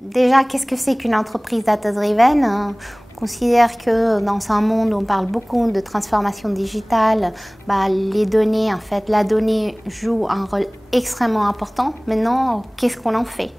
Déjà, qu'est-ce que c'est qu'une entreprise data-driven On considère que dans un monde où on parle beaucoup de transformation digitale, bah, les données, en fait, la donnée joue un rôle extrêmement important. Maintenant, qu'est-ce qu'on en fait?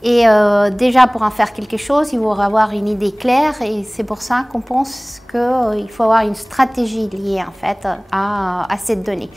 Et euh, déjà, pour en faire quelque chose, il faut avoir une idée claire et c'est pour ça qu'on pense qu'il euh, faut avoir une stratégie liée en fait à, cette donnée.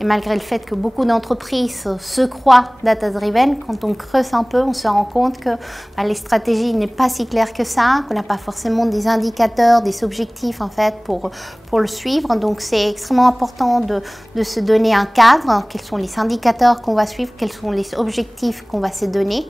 Et malgré le fait que beaucoup d'entreprises se croient data-driven, quand on creuse un peu, on se rend compte que bah, les stratégies n'est pas si claires que ça, qu'on n'a pas forcément des indicateurs, des objectifs en fait pour, pour le suivre. Donc c'est extrêmement important de, de se donner un cadre, quels sont les indicateurs qu'on va suivre, quels sont les objectifs qu'on va se donner.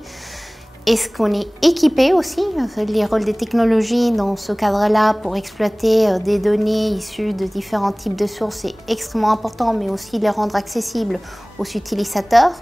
Est-ce qu'on est équipé aussi Les rôles des technologies dans ce cadre-là pour exploiter euh, des données issues de différents types de sources est extrêmement important, mais aussi les rendre accessibles aux utilisateurs?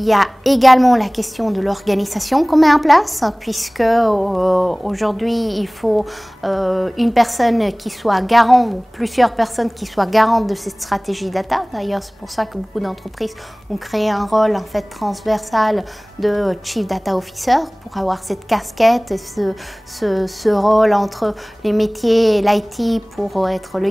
Il y a également la question de l'organisation qu'on met en place, puisque euh, aujourd'hui, il faut euh, une personne qui soit garant, ou plusieurs personnes qui soient garantes de cette stratégie data. D'ailleurs, c'est pour ça que beaucoup d'entreprises ont créé un rôle en fait transversal de Chief Data Officer, pour avoir cette casquette, ce, ce, ce rôle entre les métiers et l'IT pour être le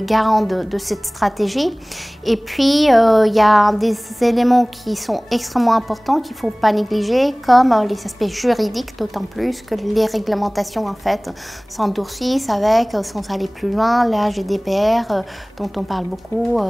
garant de, cette stratégie. Et puis, euh, il y a des éléments qui sont extrêmement importants qu'il ne faut pas négliger, comme euh, les aspects juridiques, d'autant plus que les réglementations en fait s'endurcissent avec, euh, sans aller plus loin, la GDPR euh, dont on parle beaucoup,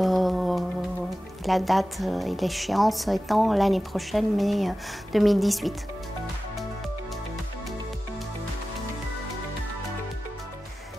la date et l'échéance étant l'année prochaine, mai 2018.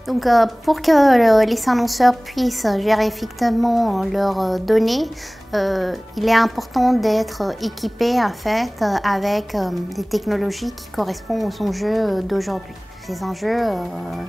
Donc, pour que les annonceurs puissent gérer effectivement leurs données, euh, il est important d'être équipé en fait avec euh, des technologies qui correspondent aux enjeux d'aujourd'hui. Ces enjeux, euh,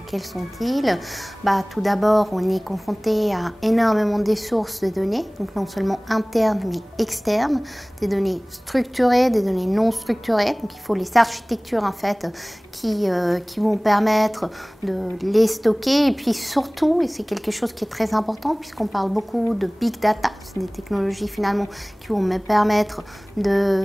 quels sont-ils? Bah, Tout d'abord, on est confronté à énormément de sources de données, donc non seulement internes mais externes, des données structurées, des données non structurées. Donc il faut les architectures en fait qui, euh, qui vont permettre de les stocker. Et puis surtout, et c'est quelque chose qui est très important puisqu'on parle beaucoup de big data, c'est des technologies finalement qui vont me permettre de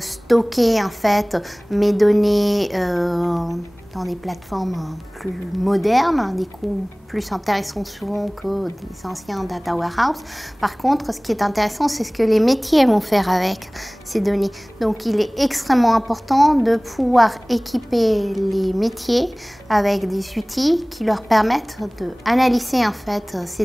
stocker en fait mes données. Euh, dans des plateformes plus modernes, des coûts plus intéressants souvent que des anciens data warehouse. Par contre, ce qui est intéressant, c'est ce que les métiers vont faire avec ces données. Donc, il est extrêmement important de pouvoir équiper les métiers avec des outils qui leur permettent d'analyser en fait ces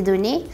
données,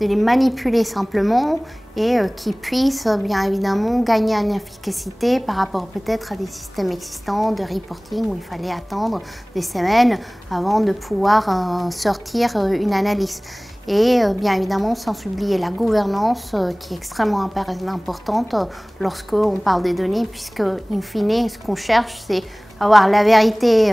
de les manipuler simplement et euh, qui puissent bien évidemment gagner en efficacité par rapport peut-être à des systèmes existants de reporting où il fallait attendre des semaines avant de pouvoir euh, sortir euh, une analyse. Et bien évidemment, sans oublier la gouvernance qui est extrêmement importante lorsqu'on parle des données, puisque, in fine, ce qu'on cherche, c'est avoir la vérité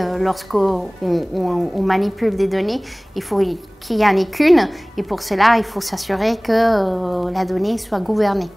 euh, lorsqu'on on, manipule des données, il faut qu'il n'y en ait qu'une et pour cela, il faut s'assurer que euh, la donnée soit gouvernée.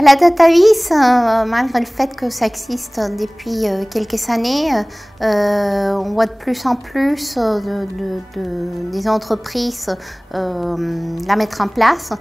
La DataVis, euh, malgré le fait que ça existe depuis quelques années, on voit de plus en plus des entreprises la mettre en place.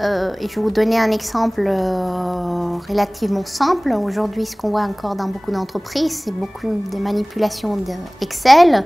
Euh, je vais vous donner un exemple euh, relativement simple. Aujourd'hui, ce qu'on voit encore dans beaucoup d'entreprises, c'est beaucoup de manipulations d'Excel.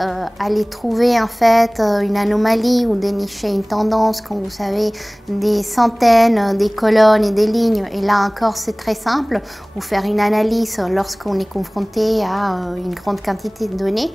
Euh, aller trouver en fait une anomalie ou dénicher une tendance quand vous savez des centaines, des colonnes et des lignes. Et là encore, c'est très simple. Ou faire une analyse lorsqu'on est confronté à une grande quantité de données.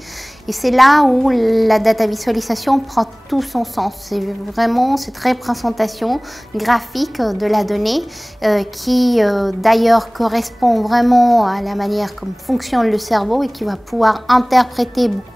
Et c'est là où la data visualisation prend tout son sens. C'est vraiment cette représentation graphique de la donnée euh, qui euh, d'ailleurs correspond vraiment à la manière comme fonctionne le cerveau et qui va pouvoir interpréter beaucoup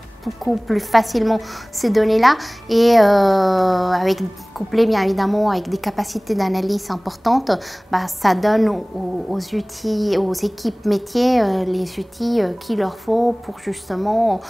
plus facilement ces données-là et euh, avec couplé bien évidemment avec des capacités d'analyse importantes, bah, ça donne aux, outils, aux équipes métiers euh, les outils euh, qu'il leur faut pour justement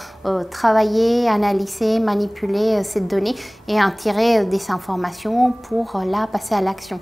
travailler, analyser, manipuler ces données et en tirer des informations pour là passer à l'action.